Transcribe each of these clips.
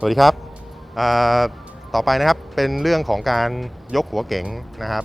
สวัสดีครับ ต่อไปนะครับเป็นเรื่องของการยกหัวเก๋งนะครับ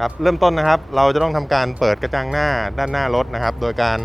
ครับเริ่มต้นนะครับเราจะต้องทำการเปิดกระจังหน้าด้านหน้ารถนะครับ โดยการ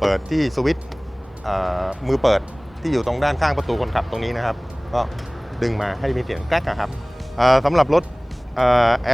เปิดที่สวิตช์มือเปิดที่อยู่ตรงด้านข้างประตูคนขับตรงนี้นะครับ ก็ดึงมาให้มีเสียงแกรกอะครับอ่าสำหรับรถ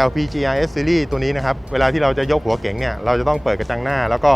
LPGRS Series ตัวนี้นะครับ เวลาที่เราจะยกหัวเก๋งเนี่ยเราจะต้องเปิดกระจังหน้า แล้วก็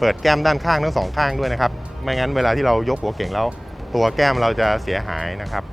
เปิดแก้มด้านข้างทั้งสองข้างด้วยนะครับ ไม่งั้นเวลาที่เรายกหัวเก๋งแล้ว ตัวแก้มเราจะเสียหายนะครับ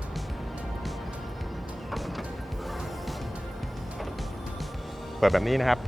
เปิดแบบนี้นะครับ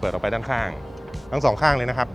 เปิดออกไปด้านข้าง ทั้งสองข้างเลยนะครับ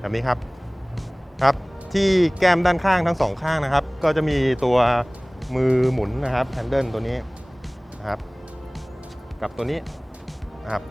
แบบนี้ครับครับที่แก้มด้านข้างทั้งสองข้างนะครับ ก็จะมีตัวมือหมุนนะครับแฮนเดิลตัวนี้นะครับ กับตัวนี้นะครับ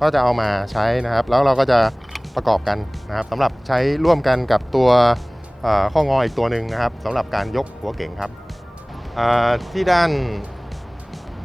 ก็จะเอามาใช้นะครับ แล้วเราก็จะ ประกอบกันนะครับสำหรับใช้ร่วมกันกับตัวข้องออีกตัวหนึ่งนะครับสำหรับการยกหัวเก่งครับที่ด้าน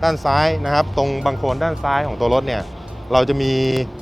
ด้านซ้ายนะครับ ตรงบังโคลนด้านซ้ายของตัวรถเนี่ยเราจะมี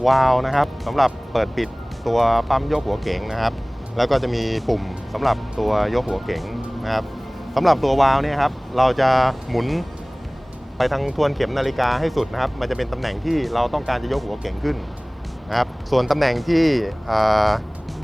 วาล์วนะครับสำหรับเปิดปิดตัวปั๊มยกหัวเก๋งนะครับ แล้วก็จะมีปุ่มสำหรับตัวยกหัวเก๋งนะครับสำหรับตัววาล์วเนี่ยครับเราจะหมุนไปทางทวนเข็มนาฬิกาให้สุดนะครับ มันจะเป็นตำแหน่งที่เราต้องการจะยกหัวเก่งขึ้น นะครับส่วนตำแหน่งที่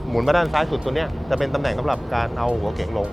หมุนมาด้านซ้ายสุดตัวนี้จะเป็นตำแหน่งสำหรับการเอาหัวเก่งลง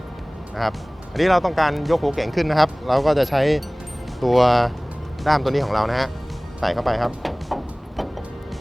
นะครับอันนี้เราต้องการยกหัวเก่งขึ้นนะครับ เราก็จะใช้ตัวด้ามตัวนี้ของเรานะฮะใส่เข้าไปครับ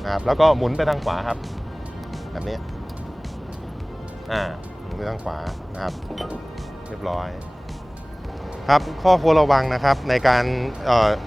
นะครับแล้วก็หมุนไปทางขวาครับ แบบนี้อ่าหมุนไปทางขวานะครับ เรียบร้อยครับข้อควรระวังนะครับในการ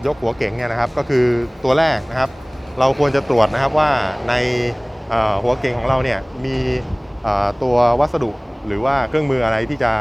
ยกหัวเก๋งเนี่ยนะครับ ก็คือตัวแรกนะครับ เราควรจะตรวจนะครับว่าในหัวเก๋งของเราเนี่ยมีตัววัสดุหรือว่าเครื่องมืออะไรที่จะ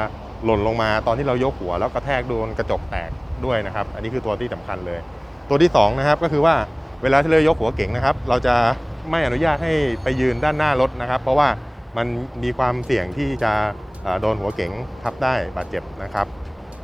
หล่นลงมาตอนที่เรายกหัวแล้วกระแทกโดนกระจกแตกด้วยนะครับ อันนี้คือตัวที่สำคัญเลย ตัวที่สองนะครับก็คือว่าเวลาที่เรายกหัวเก๋งนะครับ เราจะไม่อนุญาตให้ไปยืนด้านหน้ารถนะครับ เพราะว่ามันมีความเสี่ยงที่จะโดนหัวเก๋งทับได้บาดเจ็บนะครับ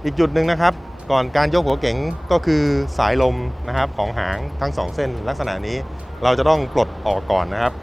อีกจุดหนึ่งนะครับ ก่อนการยกหัวเก๋งก็คือสายลมนะครับของหางทั้งสองเส้นลักษณะนี้เราจะต้องปลดออกก่อนนะครับ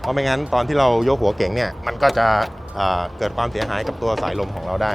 เพราะไม่งั้นตอนที่เรายกหัวเก๋งเนี่ยมันก็จะเกิดความเสียหายกับตัวสายลมของเราได้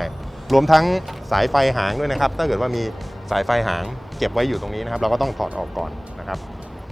รวมทั้งสายไฟหางด้วยนะครับ ถ้าเกิดว่ามีสายไฟหางเก็บไว้อยู่ตรงนี้นะครับ เราก็ต้องถอดออกก่อนนะครับ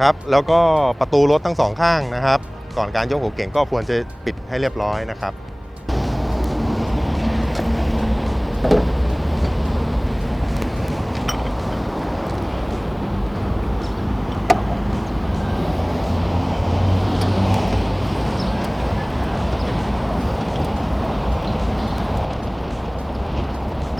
ครับ แล้วก็ประตูรถทั้งสองข้างนะครับ ก่อนการยกหัวเก๋งก็ควรจะปิดให้เรียบร้อยนะครับ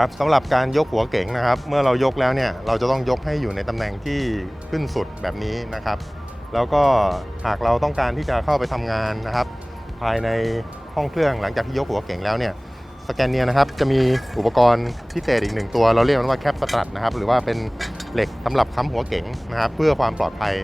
ครับสำหรับการยกหัวเก๋งนะครับ เมื่อเรายกแล้วเนี่ยเราจะต้องยกให้อยู่ในตำแหน่งที่ขึ้นสุดแบบนี้นะครับ แล้วก็หากเราต้องการที่จะเข้าไปทำงานนะครับ ภายในห้องเครื่องหลังจากที่ยกหัวเก๋งแล้วเนี่ยสแกนเนียนะครับจะมีอุปกรณ์พิเศษอีกหนึ่งตัว เราเรียกมันว่าแคปสตรัทนะครับหรือว่าเป็นเหล็กสำหรับค้ำหัวเก๋งนะครับ เพื่อความปลอดภัย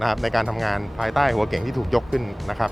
นะครับในการทำงานภายใต้หัวเก๋งที่ถูกยกขึ้นนะครับ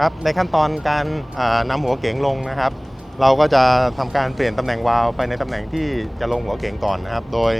ครับในขั้นตอนการนำนำหัวเก๋งลงนะครับ เราก็จะทำการเปลี่ยนตำแหน่งวาล์วไปในตำแหน่งที่จะลงหัวเก๋งก่อนนะครับ โดย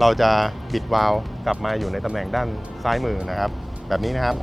เราจะบิดวาล์วกลับมาอยู่ในตำแหน่งด้านซ้ายมือนะครับ แบบนี้นะครับ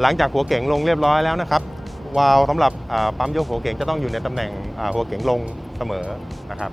หลังจากหัวเก๋งลงเรียบร้อยแล้วนะครับ วาล์วสำหรับปั๊มยกหัวเก๋งจะต้องอยู่ในตำแหน่งหัวเก๋งลงเสมอนะครับ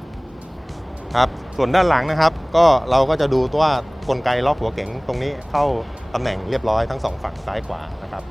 ครับส่วนด้านหลังนะครับก็เราก็จะดูตัวว่ากลไกล็อกหัวเก๋งตรงนี้เข้าตำแหน่งเรียบร้อยทั้งสองฝั่งซ้ายขวานะครับ